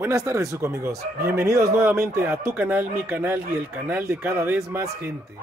Buenas tardes, suco amigos. Bienvenidos nuevamente a tu canal, mi canal y el canal de cada vez más gente.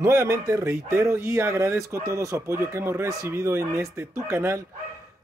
Nuevamente reitero y agradezco todo su apoyo que hemos recibido en este tu canal,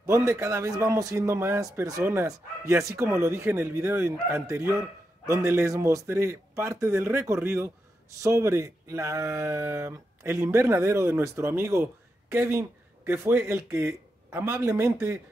donde cada vez vamos siendo más personas. Y así como lo dije en el video anterior, donde les mostré parte del recorrido sobre el invernadero de nuestro amigo Kevin, que fue el que amablemente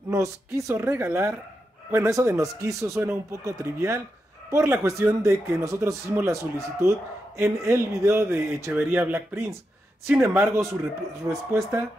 nos quiso regalar, bueno, eso de nos quiso suena un poco trivial, por la cuestión de que nosotros hicimos la solicitud en el video de Echevería Black Prince. Sin embargo, su, respuesta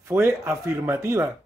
fue afirmativa,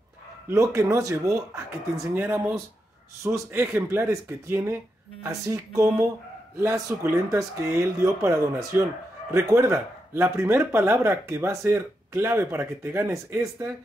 lo que nos llevó a que te enseñáramos sus ejemplares que tiene, así como las suculentas que él dio para donación. Recuerda, la primera palabra que va a ser clave para que te ganes esta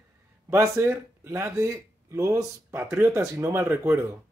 va a ser la de los patriotas, si no mal recuerdo.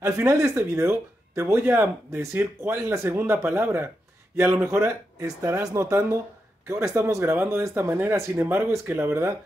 Al final de este video te voy a decir cuál es la segunda palabra y a lo mejor estarás notando que ahora estamos grabando de esta manera, sin embargo es que la verdad,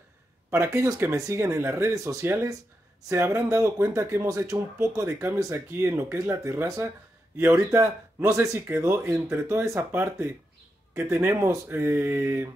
para aquellos que me siguen en las redes sociales, se habrán dado cuenta que hemos hecho un poco de cambios aquí en lo que es la terraza y ahorita no sé si quedó entre toda esa parte que tenemos eh,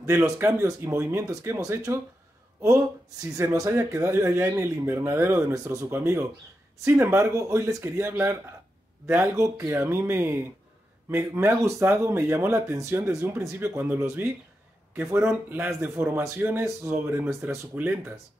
de los cambios y movimientos que hemos hecho o si se nos haya quedado allá en el invernadero de nuestro amigo. Sin embargo, hoy les quería hablar de algo que a mí me, me, ha gustado, me llamó la atención desde un principio cuando los vi, que fueron las deformaciones sobre nuestras suculentas.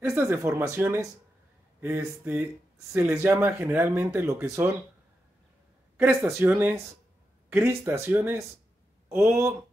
Estas deformaciones este, se les llama generalmente lo que son crestaciones, cristaciones o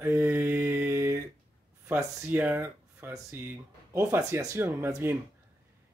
eh, o faciación más bien.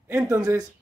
Entonces,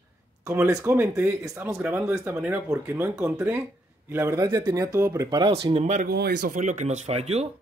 como les comenté, estamos grabando de esta manera porque no encontré y la verdad ya tenía todo preparado. Sin embargo, eso fue lo que nos falló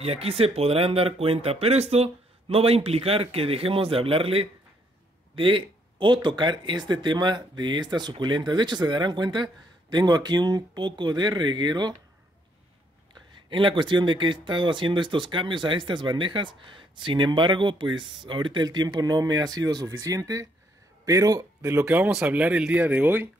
y aquí se podrán dar cuenta. Pero esto no va a implicar que dejemos de hablarle de o tocar este tema de estas suculentas. De hecho, se darán cuenta, tengo aquí un poco de reguero en la cuestión de que he estado haciendo estos cambios a estas bandejas. Sin embargo, pues ahorita el tiempo no me ha sido suficiente. Pero de lo que vamos a hablar el día de hoy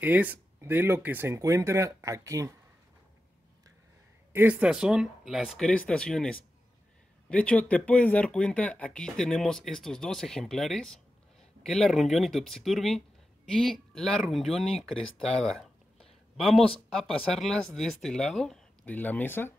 es de lo que se encuentra aquí. Estas son las crestaciones. De hecho, te puedes dar cuenta, aquí tenemos estos dos ejemplares, que es la Rungioni Topsiturbi y la Rungioni Crestada. Vamos a pasarlas de este lado de la mesa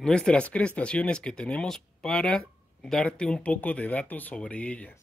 nuestras crestaciones que tenemos para darte un poco de datos sobre ellas.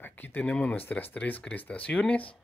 Aquí tenemos nuestras tres crestaciones,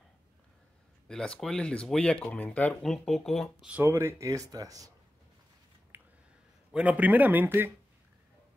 de las cuales les voy a comentar un poco sobre estas. Bueno, primeramente,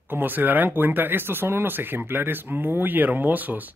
como se darán cuenta, estos son unos ejemplares muy hermosos.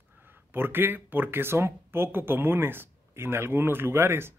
¿Por qué? Porque son poco comunes en algunos lugares.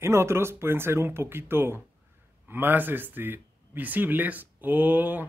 En otros pueden ser un poquito más este, visibles o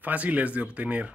fáciles de obtener.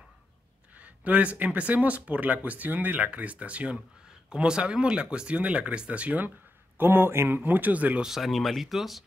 Entonces, empecemos por la cuestión de la crestación. Como sabemos, la cuestión de la crestación, como en muchos de los animalitos,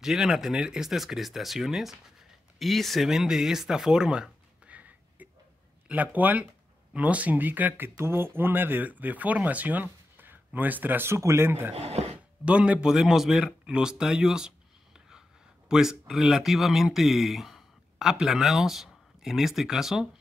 llegan a tener estas crestaciones y se ven de esta forma la cual nos indica que tuvo una deformación nuestra suculenta, donde podemos ver los tallos pues relativamente aplanados en este caso,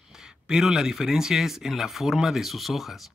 pero la diferencia es en la forma de sus hojas.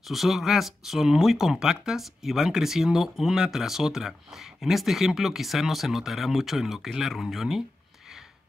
Sus hojas son muy compactas y van creciendo una tras otra. En este ejemplo quizá no se notará mucho en lo que es la runjoni,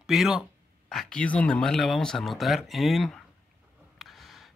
pero aquí es donde más la vamos a notar en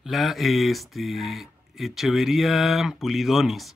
la este, Echevería pulidonis.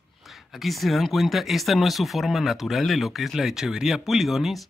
Aquí se dan cuenta, esta no es su forma natural de lo que es la Echevería pulidonis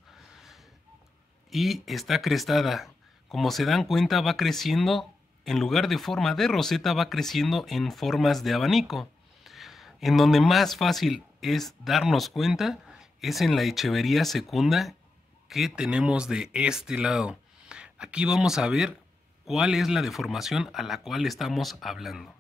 y está crestada. Como se dan cuenta, va creciendo, en lugar de forma de roseta, va creciendo en formas de abanico. En donde más fácil es darnos cuenta es en la Echevería secunda que tenemos de este lado. Aquí vamos a ver cuál es la deformación a la cual estamos hablando.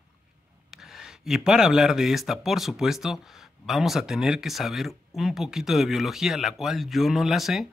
Y para hablar de esta, por supuesto, vamos a tener que saber un poquito de biología, la cual yo no la sé,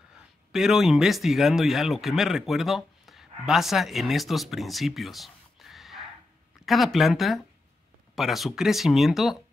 pero investigando ya lo que me recuerdo basa en estos principios. Cada planta, para su crecimiento,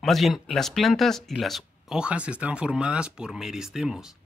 más bien, las plantas y las hojas están formadas por meristemos.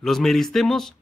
Los meristemos,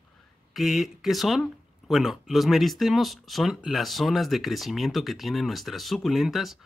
¿qué, son? Bueno, los meristemos son las zonas de crecimiento que tienen nuestras suculentas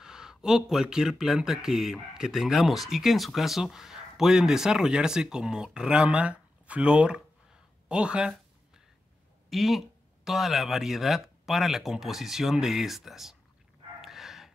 o cualquier planta que, tengamos y que en su caso pueden desarrollarse como rama, flor, hoja y toda la variedad para la composición de estas.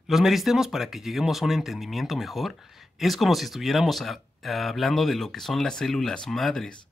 Los meristemos, para que lleguemos a un entendimiento mejor, es como si estuviéramos hablando de lo que son las células madres,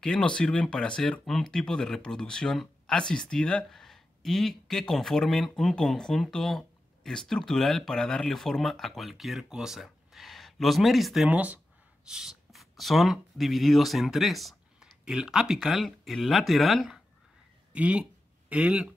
que nos sirven para hacer un tipo de reproducción asistida y que conformen un conjunto estructural para darle forma a cualquier cosa. Los meristemos son divididos en tres, el apical, el lateral y el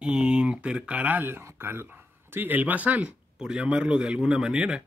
intercaral, sí, el basal, por llamarlo de alguna manera.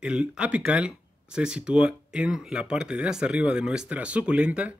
El apical se sitúa en la parte de hasta arriba de nuestra suculenta.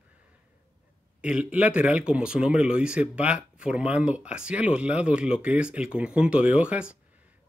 El lateral, como su nombre lo dice, va formando hacia los lados lo que es el conjunto de hojas.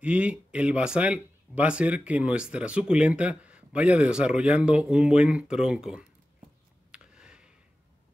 Y el basal va a hacer que nuestra suculenta vaya desarrollando un buen tronco.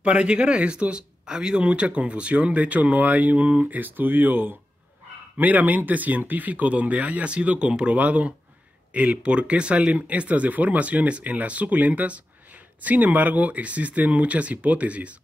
Para llegar a estos ha habido mucha confusión, de hecho no hay un estudio meramente científico donde haya sido comprobado el por qué salen estas deformaciones en las suculentas, sin embargo existen muchas hipótesis,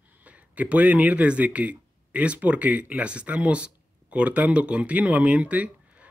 que pueden ir desde que es porque las estamos cortando continuamente,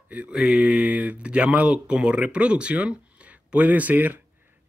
eh, eh, llamado como reproducción, puede ser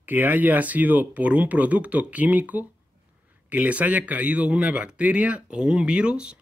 que haya sido por un producto químico, que les haya caído una bacteria o un virus,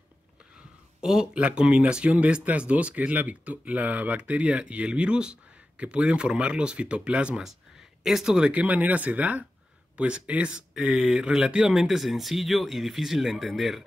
o la combinación de estas dos, que es la, la bacteria y el virus, que pueden formar los fitoplasmas. ¿Esto de qué manera se da? Pues es eh, relativamente sencillo y difícil de entender.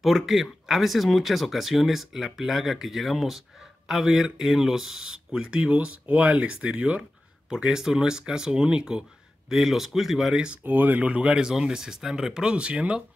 Porque a veces, muchas ocasiones, la plaga que llegamos a ver en los cultivos o al exterior, porque esto no es caso único de los cultivares o de los lugares donde se están reproduciendo,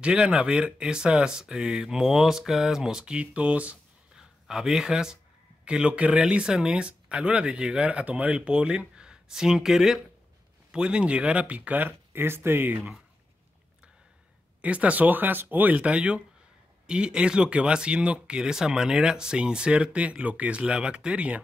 llegan a ver esas eh, moscas, mosquitos, abejas, que lo que realizan es a la hora de llegar a tomar el polen, sin querer, pueden llegar a picar este, estas hojas o el tallo y es lo que va haciendo que de esa manera se inserte lo que es la bacteria.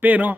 Pero,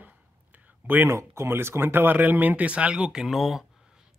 bueno, como les comentaba, realmente es algo que no,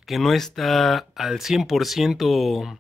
que no está al 100%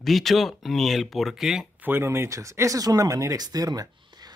dicho ni el por qué fueron hechas. Esa es una manera externa.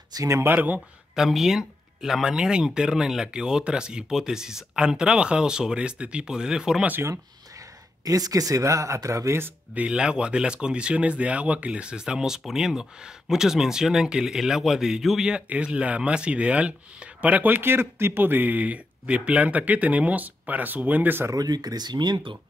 Sin embargo, también la manera interna en la que otras hipótesis han trabajado sobre este tipo de deformación es que se da a través del agua, de las condiciones de agua que les estamos poniendo. Muchos mencionan que el, agua de lluvia es la más ideal para cualquier tipo de, de planta que tenemos para su buen desarrollo y crecimiento.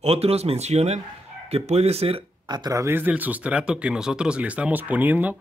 Otros mencionan que puede ser a través del sustrato que nosotros le estamos poniendo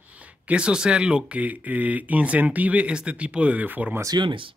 que eso sea lo que eh, incentive este tipo de deformaciones.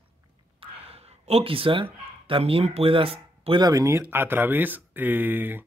O quizá también pueda venir a través eh,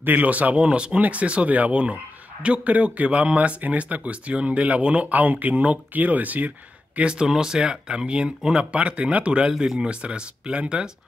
de los abonos, un exceso de abono. Yo creo que va más en esta cuestión del abono, aunque no quiero decir que esto no sea también una parte natural de nuestras plantas,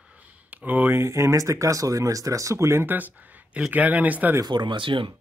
o en este caso de nuestras suculentas, el que hagan esta deformación.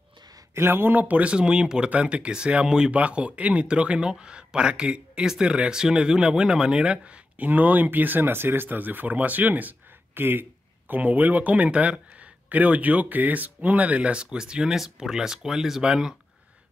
El abono por eso es muy importante que sea muy bajo en nitrógeno para que éste reaccione de una buena manera y no empiecen a hacer estas deformaciones, que como vuelvo a comentar, creo yo que es una de las cuestiones por las cuales van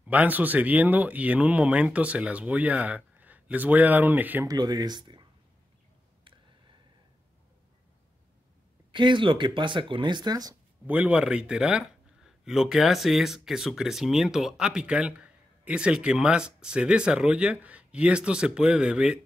van sucediendo y en un momento se las voy a les voy a dar un ejemplo de este. ¿Qué es lo que pasa con estas? Vuelvo a reiterar, lo que hace es que su crecimiento apical es el que más se desarrolla y esto se puede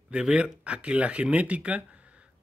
deber, a que la genética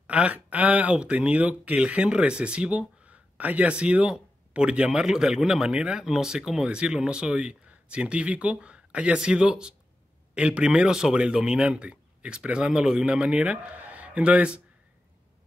ha, obtenido que el gen recesivo haya sido, por llamarlo de alguna manera, no sé cómo decirlo, no soy científico, haya sido el primero sobre el dominante, expresándolo de una manera. Entonces,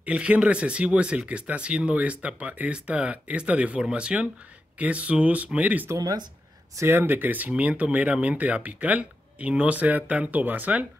el gen recesivo es el que está haciendo esta deformación, que sus meristomas sean de crecimiento meramente apical y no sea tanto basal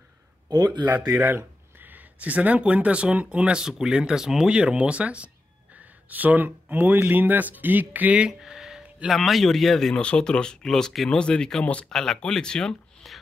o lateral. Si se dan cuenta son unas suculentas muy hermosas, son muy lindas y que la mayoría de nosotros, los que nos dedicamos a la colección,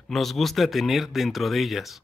nos gusta tener dentro de ellas.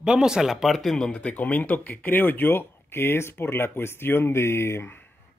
Vamos a la parte en donde te comento que creo yo que es por la cuestión de,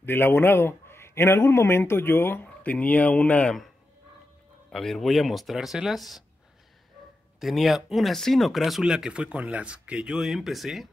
del abonado. En algún momento yo tenía una... A ver, voy a mostrárselas. Tenía una sinocrásula que fue con las que yo empecé.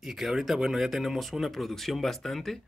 Y que ahorita, bueno, ya tenemos una producción bastante.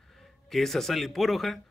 Que esa sale por hoja.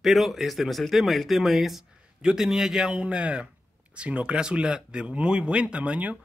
Pero este no es el tema. El tema es, yo tenía ya una sinocrásula de muy buen tamaño.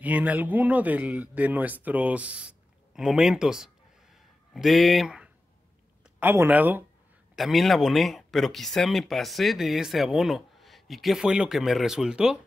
Y en alguno de nuestros momentos de abonado, también la aboné, pero quizá me pasé de ese abono. ¿Y qué fue lo que me resultó?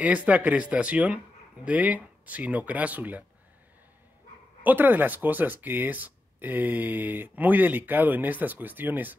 Esta crestación de sinocrásula. Otra de las cosas que es eh, muy delicado en estas cuestiones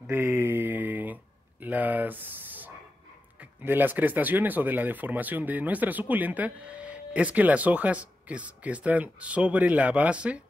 de las de las crestaciones o de la deformación de nuestra suculenta es que las hojas que, están sobre la base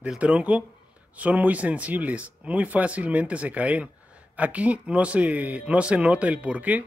del tronco son muy sensibles, muy fácilmente se caen. Aquí no se, no se nota el por qué,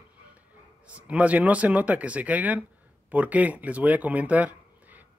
más bien no se nota que se caigan. ¿Por qué? Les voy a comentar.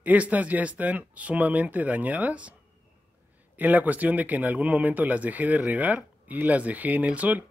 Estas ya están sumamente dañadas en la cuestión de que en algún momento las dejé de regar y las dejé en el sol.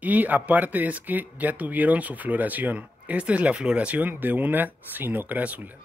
Y aparte es que ya tuvieron su floración. Esta es la floración de una sinocrásula.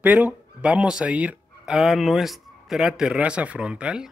Pero vamos a ir a nuestra terraza frontal.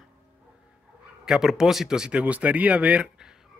Que a propósito, si te gustaría ver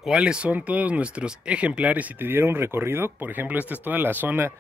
cuáles son todos nuestros ejemplares y te diera un recorrido, por ejemplo, esta es toda la zona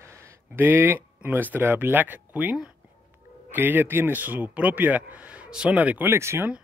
de nuestra Black Queen, que ella tiene su propia zona de colección.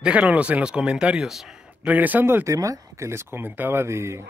Déjanoslos en los comentarios. Regresando al tema que les comentaba de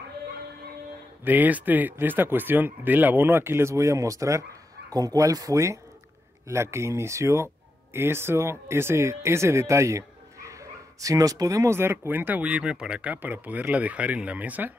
de, este, de esta cuestión del abono, aquí les voy a mostrar con cuál fue la que inició eso, ese, ese detalle. Si nos podemos dar cuenta, voy a irme para acá para poderla dejar en la mesa.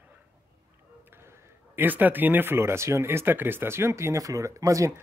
Esta tiene floración, esta crestación tiene floración, más bien,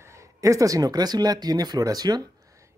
esta sinocrásula tiene floración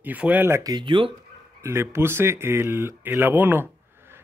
y fue a la que yo le puse el, el abono,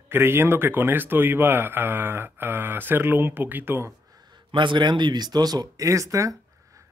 creyendo que con esto iba a, a hacerlo un poquito más grande y vistoso. Esta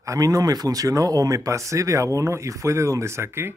a mí no me funcionó o me pasé de abono y fue de donde saqué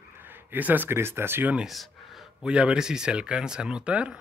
esas crestaciones. Voy a ver si se alcanza a notar.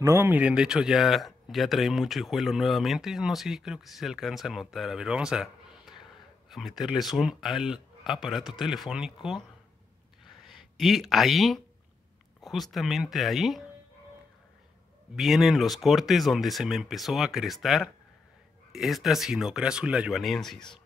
No, miren, de hecho ya, ya trae mucho hijuelo nuevamente. No, sí, creo que sí se alcanza a notar. A ver, vamos a, a meterle zoom al aparato telefónico. Y ahí, justamente ahí, vienen los cortes donde se me empezó a crestar esta sinocrásula joanensis.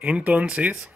Entonces,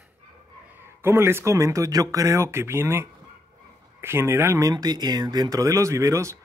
como les comento, yo creo que viene generalmente dentro de los viveros,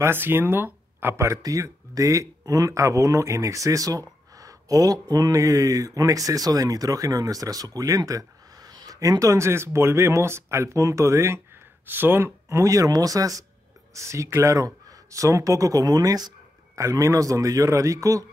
va siendo a partir de un abono en exceso o un, eh, un exceso de nitrógeno en nuestra suculenta. Entonces volvemos al punto de, son muy hermosas, sí, claro, son poco comunes, al menos donde yo radico,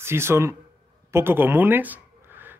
sí son poco comunes.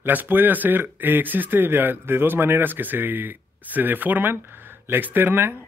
Las puede hacer, eh, existe de, dos maneras que se, se deforman. La externa,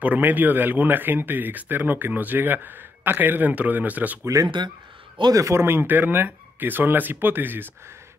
por medio de algún agente externo que nos llega a caer dentro de nuestra suculenta, o de forma interna, que son las hipótesis.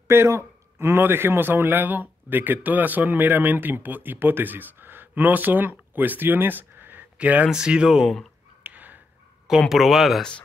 Pero no dejemos a un lado de que todas son meramente hipótesis, no son cuestiones que han sido comprobadas.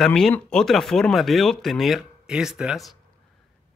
También otra forma de obtener estas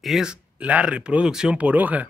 es la reproducción por hoja.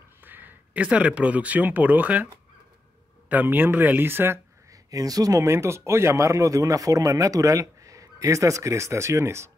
Esta reproducción por hoja también realiza en sus momentos, o llamarlo de una forma natural, estas crestaciones.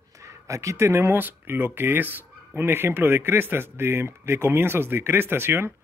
Aquí tenemos lo que es un ejemplo de crestas, de, de comienzos de crestación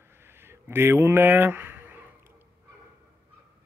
de una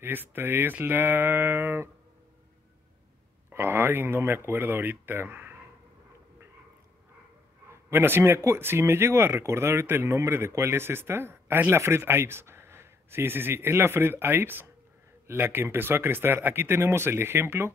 esta es la... Ay, no me acuerdo ahorita. Bueno, si me, si me llego a recordar ahorita el nombre de cuál es esta. Ah, es la Fred Ives. Sí, sí, sí. Es la Fred Ives la que empezó a crestar. Aquí tenemos el ejemplo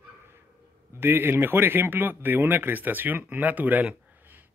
de, el mejor ejemplo de una crestación natural.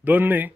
Donde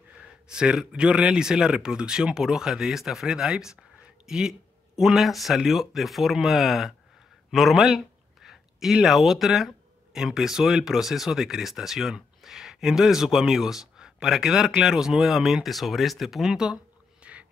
yo realicé la reproducción por hoja de esta Fred Ives y una salió de forma normal y la otra empezó el proceso de crestación. Entonces, amigos, para quedar claros nuevamente sobre este punto,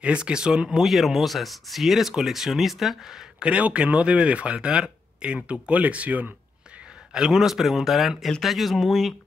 es que son muy hermosas. Si eres coleccionista, creo que no debe de faltar en tu colección. Algunos preguntarán, ¿el tallo es muy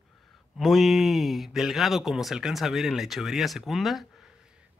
muy delgado como se alcanza a ver en la Echevería Segunda?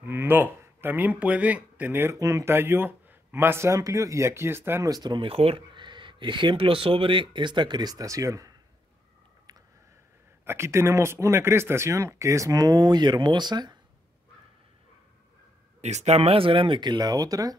No, también puede tener un tallo más amplio y aquí está nuestro mejor ejemplo sobre esta crestación. Aquí tenemos una crestación que es muy hermosa. Está más grande que la otra.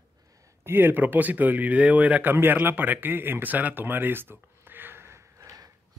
Y el propósito del video era cambiarla para que empezara a tomar esto.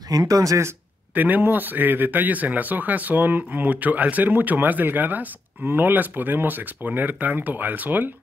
Entonces, tenemos eh, detalles en las hojas, son mucho, al ser mucho más delgadas, no las podemos exponer tanto al sol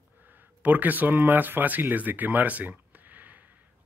porque son más fáciles de quemarse.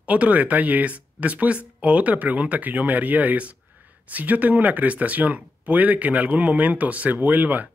Otro detalle es, después, otra pregunta que yo me haría es, si yo tengo una crestación, ¿puede que en algún momento se vuelva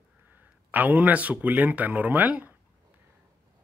a una suculenta normal?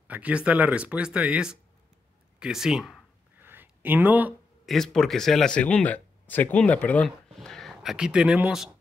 Aquí está la respuesta, es que sí. Y no es porque sea la segunda, segunda, perdón. Aquí tenemos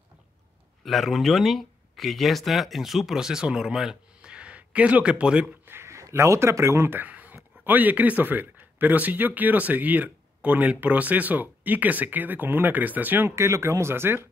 la Runyoni que ya está en su proceso normal. ¿Qué es lo que podemos... La otra pregunta. Oye, Christopher, pero si yo quiero seguir con el proceso y que se quede como una crestación, ¿qué es lo que vamos a hacer?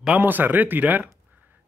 Vamos a retirar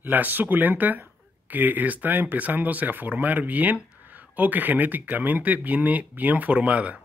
la suculenta que está empezándose a formar bien o que genéticamente viene bien formada.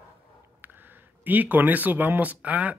Y con eso vamos a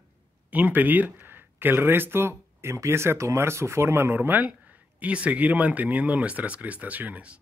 impedir que el resto empiece a tomar su forma normal y seguir manteniendo nuestras crestaciones.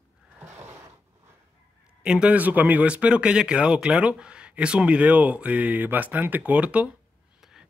Entonces, su amigo, espero que haya quedado claro. Es un video eh, bastante corto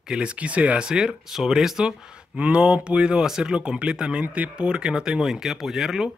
que les quise hacer sobre esto. No puedo hacerlo completamente porque no tengo en qué apoyarlo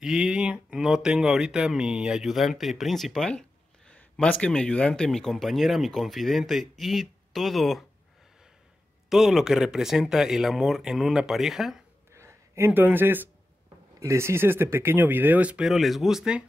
y no tengo ahorita mi ayudante principal. Más que mi ayudante, mi compañera, mi confidente y todo todo lo que representa el amor en una pareja. Entonces, les hice este pequeño video, espero les guste.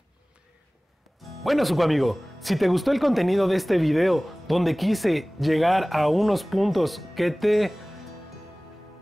Bueno, su amigo, si te gustó el contenido de este video, donde quise llegar a unos puntos que te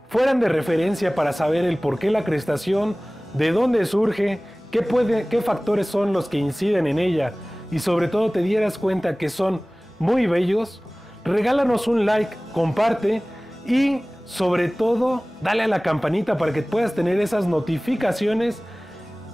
fueran de referencia para saber el por qué la crestación, de dónde surge, qué, qué factores son los que inciden en ella y sobre todo te dieras cuenta que son muy bellos, regálanos un like, comparte y sobre todo, dale a la campanita para que puedas tener esas notificaciones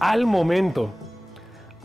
al momento.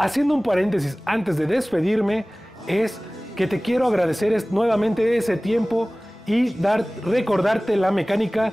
Haciendo un paréntesis antes de despedirme, es que te quiero agradecer nuevamente ese tiempo y dar, recordarte la mecánica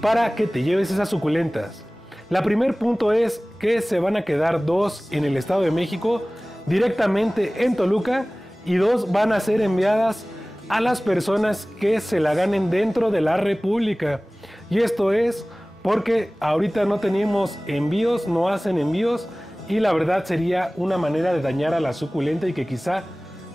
para que te lleves esas suculentas. La primer punto es que se van a quedar dos en el Estado de México directamente en Toluca y dos van a ser enviadas a las personas que se la ganen dentro de la República. Y esto es porque ahorita no tenemos envíos, no hacen envíos y la verdad sería una manera de dañar a la suculenta y que quizá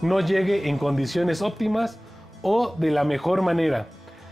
no llegue en condiciones óptimas o de la mejor manera.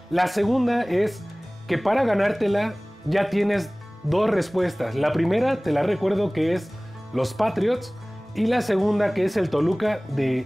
La segunda es que para ganártela ya tienes dos respuestas. La primera te la recuerdo que es los Patriots y la segunda que es el Toluca de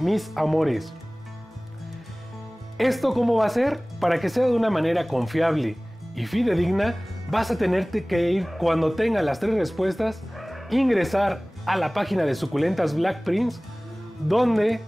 mis amores. ¿Esto cómo va a ser? Para que sea de una manera confiable y fidedigna, vas a tenerte que ir cuando tenga las tres respuestas, ingresar a la página de Suculentas Black Prince, donde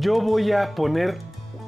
yo voy a poner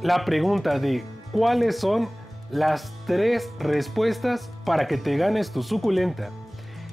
la pregunta de cuáles son las tres respuestas para que te ganes tu suculenta.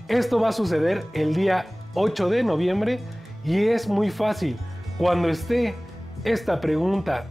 Esto va a suceder el día 8 de noviembre y es muy fácil. Cuando esté esta pregunta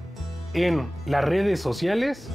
en las redes sociales,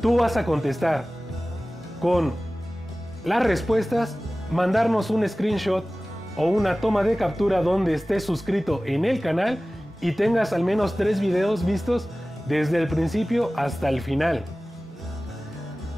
tú vas a contestar con las respuestas, mandarnos un screenshot o una toma de captura donde estés suscrito en el canal y tengas al menos tres videos vistos desde el principio hasta el final.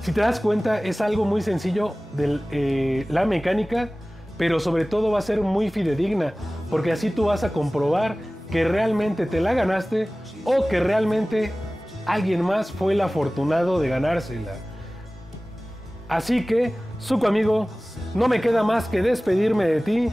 Si te das cuenta, es algo muy sencillo de eh, la mecánica. pero sobre todo va a ser muy fidedigna, porque así tú vas a comprobar que realmente te la ganaste o que realmente alguien más fue el afortunado de ganársela. Así que, Suco amigo, no me queda más que despedirme de ti,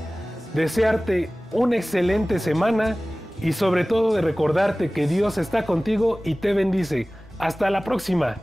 desearte una excelente semana y sobre todo de recordarte que Dios está contigo y te bendice. Hasta la próxima.